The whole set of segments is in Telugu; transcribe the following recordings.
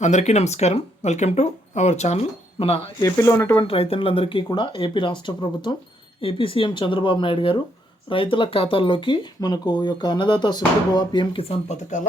అందరికీ నమస్కారం. వెల్కమ్ టు అవర్ ఛానల్ మన ఏపీలో ఉన్నటువంటి రైతన్నులందరికీ కూడా ఏపీ రాష్ట్ర ప్రభుత్వం ఏపీ సీఎం చంద్రబాబు నాయుడు గారు రైతుల ఖాతాల్లోకి మనకు యొక్క అన్నదాత సుఖభవ పిఎం కిసాన్ పథకాల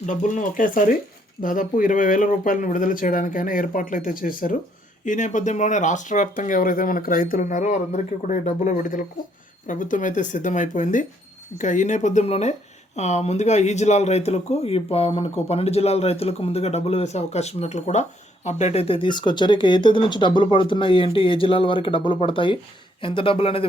డబ్బులను ఒకేసారి దాదాపు ఇరవై వేల రూపాయలను విడుదల చేయడానికైనా ఏర్పాట్లు అయితే చేశారు. ఈ నేపథ్యంలోనే రాష్ట్ర వ్యాప్తంగా ఎవరైతే మనకు రైతులు ఉన్నారో వారందరికీ కూడా ఈ డబ్బుల విడుదలకు ప్రభుత్వం అయితే సిద్ధమైపోయింది. ఇంకా ఈ నేపథ్యంలోనే ముందుగా ఈ జిల్లాల రైతులకు ఈ ప- మనకు పన్నెండు జిల్లాల రైతులకు ముందుగా డబ్బులు వేసే అవకాశం ఉన్నట్లు కూడా అప్డేట్ అయితే తీసుకొచ్చారు. ఇక ఏ తేదీ నుంచి డబ్బులు పడుతున్నాయి ఏంటి ఏ జిల్లాల వరకు డబ్బులు పడతాయి ఎంత డబ్బులు అనేది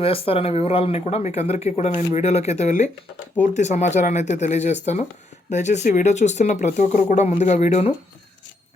వేస్తారనే వివరాలని కూడా మీకు అందరికీ కూడా నేను వీడియోలోకి అయితే వెళ్ళి పూర్తి సమాచారాన్ని అయితే తెలియజేస్తాను. దయచేసి వీడియో చూస్తున్న ప్రతి ఒక్కరు కూడా ముందుగా వీడియోను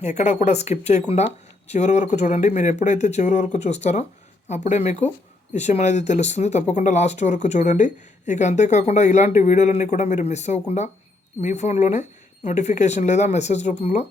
ఎక్కడ కూడా స్కిప్ చేయకుండా చివరి వరకు చూడండి. మీరు ఎప్పుడైతే చివరి వరకు చూస్తారో అప్పుడే మీకు విషయం అనేది తెలుస్తుంది. తప్పకుండా లాస్ట్ వరకు చూడండి. ఇక అంతేకాకుండా ఇలాంటి వీడియోలన్నీ కూడా మీరు మిస్ అవ్వకుండా మీ ఫోన్లోనే నోటిఫికేషన్ లేదా మెసేజ్ రూపంలో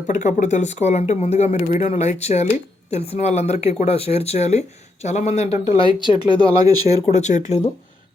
ఎప్పటికప్పుడు తెలుసుకోవాలంటే ముందుగా మీరు వీడియోను లైక్ చేయాలి. తెలిసిన వాళ్ళందరికీ కూడా షేర్ చేయాలి. చాలామంది ఏంటంటే లైక్ చేయట్లేదు అలాగే షేర్ కూడా చేయట్లేదు.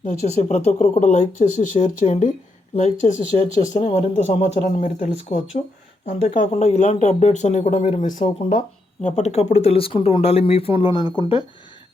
దయచేసి ప్రతి ఒక్కరు కూడా లైక్ చేసి షేర్ చేయండి. లైక్ చేసి షేర్ చేస్తేనే మరింత సమాచారాన్ని మీరు తెలుసుకోవచ్చు. అంతేకాకుండా ఇలాంటి అప్డేట్స్ అన్నీ కూడా మీరు మిస్ అవ్వకుండా ఎప్పటికప్పుడు తెలుసుకుంటూ ఉండాలి మీ ఫోన్లో అనుకుంటే.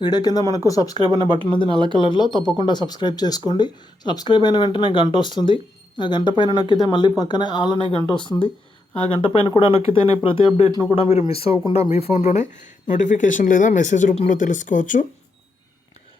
వీడియో కింద మనకు సబ్స్క్రైబ్ అనే బటన్ ఉంది నల్ల కలర్లో తప్పకుండా సబ్స్క్రైబ్ చేసుకోండి. సబ్స్క్రైబ్ అయిన వెంటనే గంట వస్తుంది. ఆ గంట పైన నొక్కితే మళ్ళీ పక్కనే ఆల్ అనే గంట వస్తుంది. ఆ గంట పైన కూడా నొక్కితేనే ప్రతి అప్డేట్ను కూడా మీరు మిస్ అవ్వకుండా మీ ఫోన్లోనే నోటిఫికేషన్ లేదా మెసేజ్ రూపంలో తెలుసుకోవచ్చు.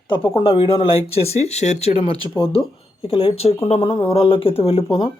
తప్పకుండా వీడియోను లైక్ చేసి షేర్ చేయడం మర్చిపోవద్దు. ఇక లేట్ చేయకుండా మనం వివరాల్లోకి అయితే వెళ్ళిపోదాం.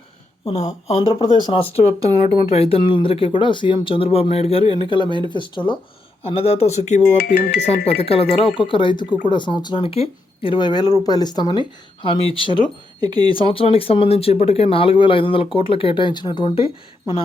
మన ఆంధ్రప్రదేశ్ రాష్ట్ర వ్యాప్తంగా ఉన్నటువంటి రైతన్నులందరికీ కూడా సీఎం చంద్రబాబు నాయుడు గారు ఎన్నికల మేనిఫెస్టోలో అన్నదాత సుఖీభవ పీఎం కిసాన్ పథకాల ద్వారా ఒక్కొక్క రైతుకు కూడా సంవత్సరానికి ఇరవై వేల రూపాయలు ఇస్తామని హామీ ఇచ్చారు. ఇక ఈ సంవత్సరానికి సంబంధించి ఇప్పటికే నాలుగు వేల ఐదు వందల కోట్లు కేటాయించినటువంటి మన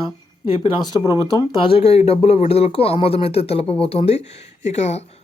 ఏపీ రాష్ట్ర ప్రభుత్వం తాజాగా ఈ డబ్బుల విడుదలకు ఆమోదం అయితే తెలపబోతోంది. ఇక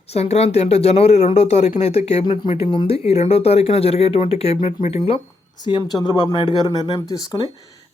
సంక్రాంతి అంటే జనవరి రెండో తారీఖున అయితే కేబినెట్ మీటింగ్ ఉంది. ఈ రెండో తారీఖున జరిగేటువంటి కేబినెట్ మీటింగ్లో సీఎం చంద్రబాబు నాయుడు గారు నిర్ణయం తీసుకుని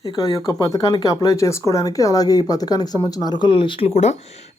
ఇక ఈ యొక్క పథకానికి అప్లై చేసుకోవడానికి అలాగే ఈ పథకానికి సంబంధించిన అర్హుల లిస్టులు కూడా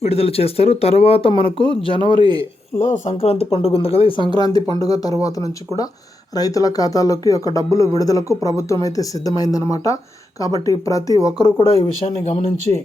విడుదల చేస్తారు. తర్వాత మనకు జనవరిలో సంక్రాంతి పండుగ ఉంది కదా. ఈ సంక్రాంతి పండుగ తర్వాత నుంచి కూడా రైతుల ఖాతాలోకి యొక్క డబ్బులు విడుదలకు ప్రభుత్వం అయితే సిద్ధమైందనమాట కాబట్టి ప్రతి ఒక్కరూ కూడా ఈ విషయాన్ని గమనించి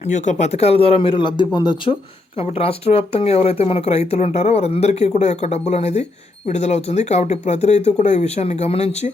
ఈ యొక్క పథకాల ద్వారా మీరు లబ్ధి పొందొచ్చు. కాబట్టి రాష్ట్ర వ్యాప్తంగా ఎవరైతే మనకు రైతులు ఉంటారో వారందరికీ కూడా యొక్క డబ్బులు అనేది విడుదలవుతుంది. కాబట్టి ప్రతి రైతు కూడా ఈ విషయాన్ని గమనించి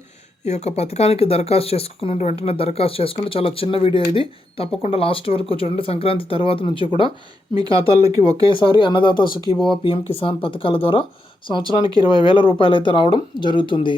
ఈ యొక్క పథకానికి దరఖాస్తు చేసుకున్న వెంటనే దరఖాస్తు చేసుకుంటే చాలా చిన్న వీడియో ఇది. తప్పకుండా లాస్ట్ వరకు చూడండి. సంక్రాంతి తర్వాత నుంచి కూడా మీ ఖాతాల్లోకి ఒకేసారి అన్నదాత సుఖీభవ పిఎం కిసాన్ పథకాల ద్వారా సంవత్సరానికి ఇరవై వేల రూపాయలు అయితే రావడం జరుగుతుంది.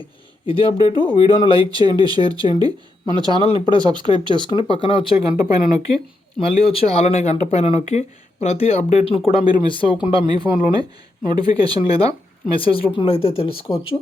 ఇదే అప్డేటు. వీడియోను లైక్ చేయండి షేర్ చేయండి. మన ఛానల్ని ఇప్పుడే సబ్స్క్రైబ్ చేసుకుని పక్కనే వచ్చే గంట పైన నొక్కి మళ్ళీ వచ్చే ఆలనే గంట పైన నొక్కి ప్రతి అప్డేట్ను కూడా మీరు మిస్ అవ్వకుండా మీ ఫోన్లోనే నోటిఫికేషన్ లేదా మెసేజ్ రూపంలో అయితే తెలుసుకోవచ్చు.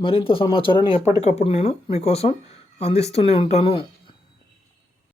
మరింత సమాచారాన్ని ఎప్పటికప్పుడు నేను మీకోసం అందిస్తూనే ఉంటాను.